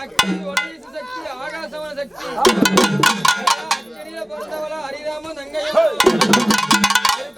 அக்னி ஒட்டீசு சக்தி ஆகாசவன சக்தி. அக்னியில பிறந்தவள ஹரிராம தங்கையும்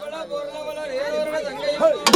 பொருளவள ஏதோ தங்கையும்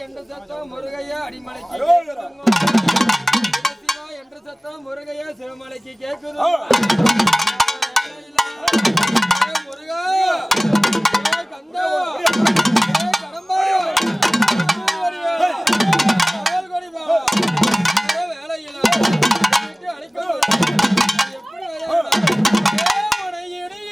என்று சத்தம் முருகையா அடிமலைக்கு என்று சத்தம் முருகையா சிவமலைக்கு கேட்குது.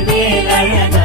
வேலழகா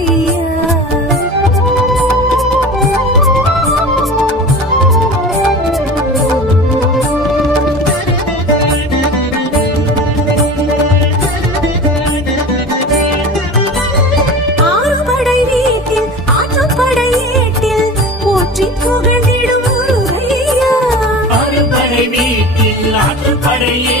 படையே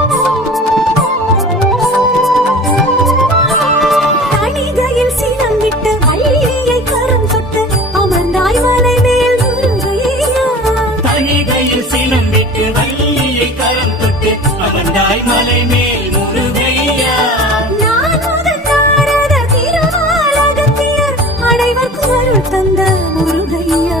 எனக்கு அருள் தந்த முருகையா.